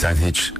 Sen hiç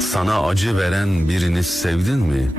sana acı veren birini sevdin mi?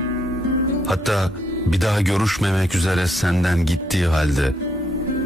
Hatta bir daha görüşmemek üzere senden gittiği halde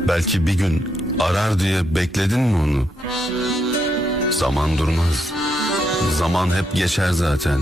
belki bir gün arar diye bekledin mi onu? Zaman durmaz. Zaman hep geçer zaten.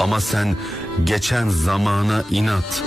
Ama sen geçen zamana inat,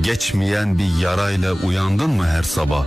geçmeyen bir yarayla uyandın mı her sabah?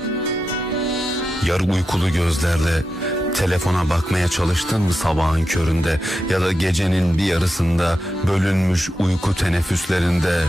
Yarı uykulu gözlerle telefona bakmaya çalıştın mı sabahın köründe ya da gecenin bir yarısında bölünmüş uyku teneffüslerinde?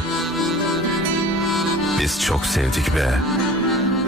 Biz çok sevdik be.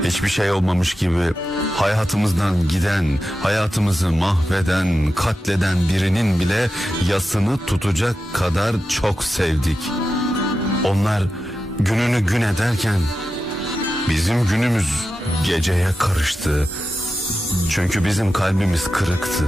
Hiçbir şey olmamış gibi hayatımızdan giden, hayatımızı mahveden, katleden birinin bile yasını tutacak kadar çok sevdik. Onlar gününü gün ederken bizim günümüz geceye karıştı. Çünkü bizim kalbimiz kırıktı.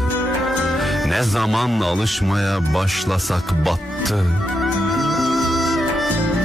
Ne zaman alışmaya başlasak battı.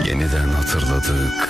Yeniden hatırladık.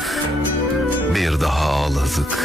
Bir daha ağladık.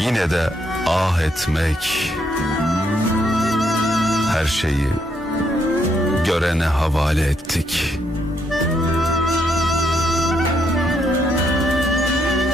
Yine de ah etmek. Her şeyi görene havale ettik.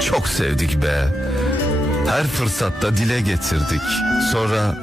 Çok sevdik be. Her fırsatta dile getirdik. Sonra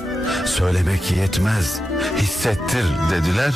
söylemek yetmez. Hissettir dediler.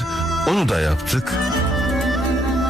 Onu da yaptık.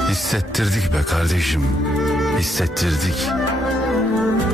Hissettirdik be kardeşim. Hissettirdik.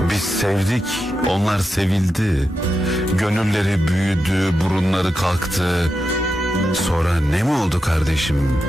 Biz sevdik, onlar sevildi. Gönülleri büyüdü, burunları kalktı. Sonra ne mi oldu kardeşim?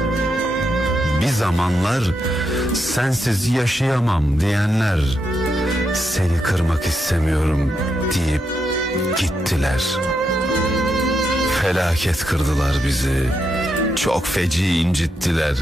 Bir zamanlar sensiz yaşayamam diyenler seni kırmak istemiyorum deyip gittiler. Felaket kırdılar bizi. Çok feci incittiler.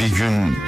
Bir gün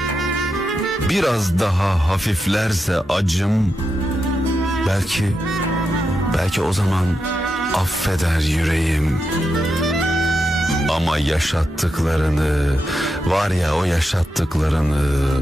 biraz daha hafiflerse acım belki belki o zaman affeder yüreğim. Ama yaşattıklarını var ya o yaşattıklarını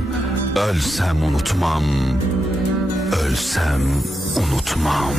ölsem unutmam. Ölsem unutmam.